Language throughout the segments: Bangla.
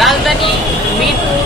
রাজধানী, মিরপুর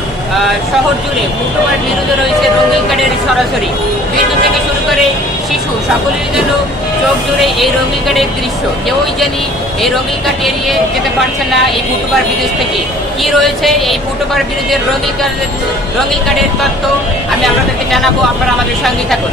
শহর জুড়ে ফুটবল বিরুদ্ধে রয়েছে রঙিন কার্ডের সরাসরি। বৃদ্ধ থেকে শুরু করে শিশু সকলের জন্য চোখ জুড়ে এই রঙিন কার্ডের দৃশ্য। কেউই জানি এই রঙিন কার্ড এড়িয়ে যেতে পারছে না এই ফুটবল বিদেশ থেকে। কি রয়েছে এই ফুটবল বিরুদ্ধে রঙিন কার্ডের রঙিন কার্ডের তত্ত্ব আমি আপনাদেরকে জানাব। আপনারা আমাদের সঙ্গে থাকুন।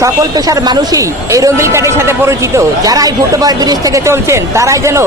সকল পেশার মানুষই এই রঙিল কার্ডের সাথে পরিচিত। যারা এই ফুটবল ব্রিজ থেকে চলছেন, তারাই যেন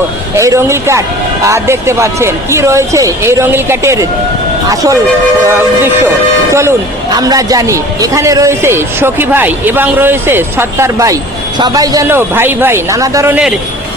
এই রঙিল কার্ড দেখতে পাচ্ছেন। কি রয়েছে এই রঙিল কার্ডের আসল উদ্দেশ্য? চলুন, আমরা জানি। এখানে রয়েছে সখী ভাই এবং রয়েছে সত্তার ভাই। সবাই যেন ভাই ভাই, নানা ধরনের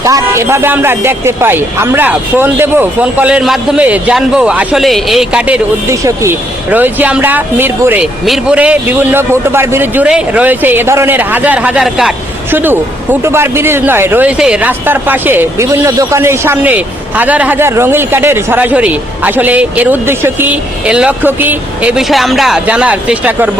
কাজ এভাবে আমরা দেখতে পাই। আমরা ফোন দেব ফোন কলের মাধ্যমে জানব আসলে এই কাঠের উদ্দেশ্য কি। রয়েছে আমরা মিরপুরে। মিরপুরে বিভিন্ন ফুটবার ব্রিজ জুড়ে রয়েছে এ ধরনের হাজার হাজার কাঠ। শুধু ফুটবার ব্রিজ নয়, রয়েছে রাস্তার পাশে বিভিন্ন দোকানের সামনে হাজার হাজার রঙিল কাঠের সরাসরি। আসলে এর উদ্দেশ্য কি? এর লক্ষ্য কি? এ বিষয়ে আমরা জানার চেষ্টা করব।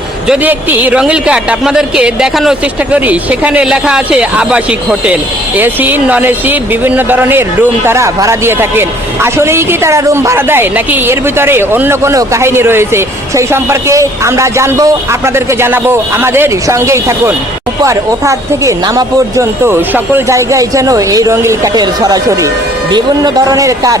যদি একটি রঙিল কাঠ আপনাদেরকে দেখানোর চেষ্টা করি, সেখানে লেখা আছে আবাসিক হোটেল। এসি নন এসি বিভিন্ন ধরনের রুম তারা ভাড়া দিয়ে থাকেন। আসলেই কি তারা রুম ভাড়া দেয়, নাকি এর ভিতরে অন্য কোনো কাহিনী রয়েছে? সেই সম্পর্কে আমরা জানব, আপনাদেরকে জানাব। আমাদের সঙ্গেই থাকুন। উপর ওঠার থেকে নামা পর্যন্ত সকল জায়গায় যেন এই রঙিল কাঠের সরাসরি। বিভিন্ন ধরনের কাঠ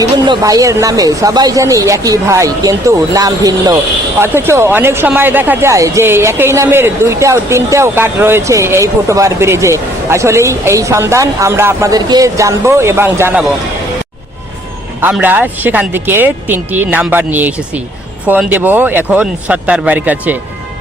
বিভিন্ন ভাইয়ের নামে সবাই জানি একই ভাই, কিন্তু নাম ভিন্ন। অথচ অনেক সময় দেখা যায় যে একই নামের দুইটাও তিনটাও কাঠ রয়েছে এই ফুটওভার ব্রিজে। আসলেই এই সন্ধান আমরা আপনাদেরকে জানব এবং জানাব। আমরা সেখান থেকে তিনটি নাম্বার নিয়ে এসেছি। ফোন দেব এখন সত্তার বাড়ির কাছে।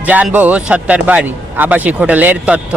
জানব সত্তার বাড়ি আবাসিক হোটেলের তথ্য।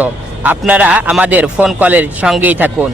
আপনারা আমাদের ফোন কলের সঙ্গেই থাকুন।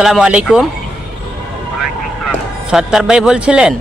আসসালামু আলাইকুম। সত্তার ভাই বলছিলেন?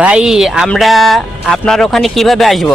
ভাই, আমরা আপনার ওখানে কীভাবে আসব?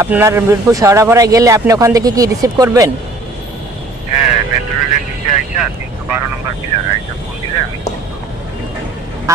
আপনার মিরপুর শেওড়াপাড়ায় গেলে আপনি ওখান থেকে কি রিসিভ করবেন।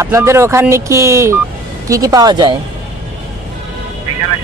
আপনাদের ওখানে কি কি পাওয়া যায়?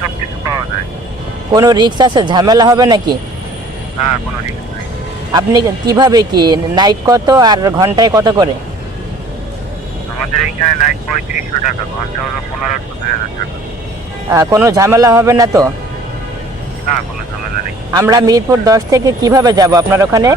সব কিছু পাওয়া যায়। কোনো রিক্স আছে? ঝামেলা হবে নাকি? না কোনো নাই। আপনি কীভাবে কি নাইট কত আর ঘন্টায় কত করে? আমাদের এইখানে নাইট পঁয়ত্রিশশো টাকা ঘণ্টা হলো পনেরোশো দুই হাজার টাকা। কোনো ঝামেলা হবে না তো? না কোনো ঝামেলা নেই। আমরা মিরপুর দশ থেকে কীভাবে যাব আপনার ওখানে?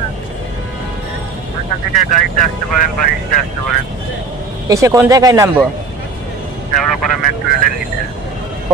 ওইখান থেকে গাড়িতে আসতে পারেন বা রিক্সে আসতে পারেন। এসে কোন জায়গায় নামবো? মেট্রো রেলের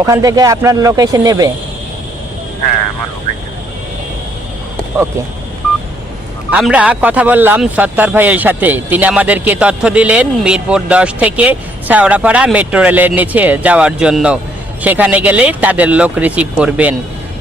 ওখান থেকে আপনার লোকেশন নেবে? হ্যাঁ আমার লোকেশন ওকে আমরা কথা বললাম সত্তার ভাইয়ের সাথে। তিনি আমাদেরকে তথ্য দিলেন মিরপুর দশ থেকে শাওড়াপাড়া মেট্রো রেলের নিচে যাওয়ার জন্য। সেখানে গেলে তাদের লোক রিসিভ করবেন।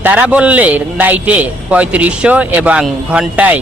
তারা বললে নাইটে পঁয়ত্রিশশো এবং ঘন্টায়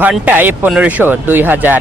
ঘন্টায় পনেরোশো দুই হাজার।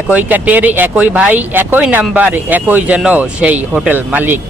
একই কাটের একই ভাই একই নাম্বার একই যেন সেই হোটেল মালিক।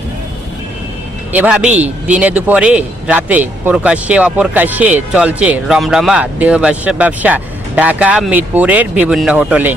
এভাবেই দিনে দুপুরে, রাতে প্রকাশ্যে, অপ্রকাশ্যে চলছে রমরমা দেহ ব্যবসা ঢাকা, মিরপুরের বিভিন্ন হোটেলে।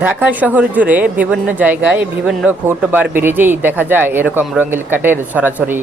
ঢাকা শহর জুড়ে বিভিন্ন জায়গায় বিভিন্ন ফুটবার ব্রিজেই দেখা যায় এরকম রঙিল কাঠের সরাসরি।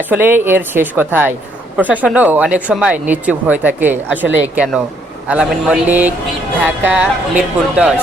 আসলে এর শেষ কথায়, প্রশাসনও অনেক সময় নিশ্চুপ হয়ে থাকে। আসলে কেন? আলামিন মল্লিক, ঢাকা, মিরপুর দশ।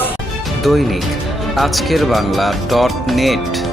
দৈনিক, আজকের বাংলা ডট নেট।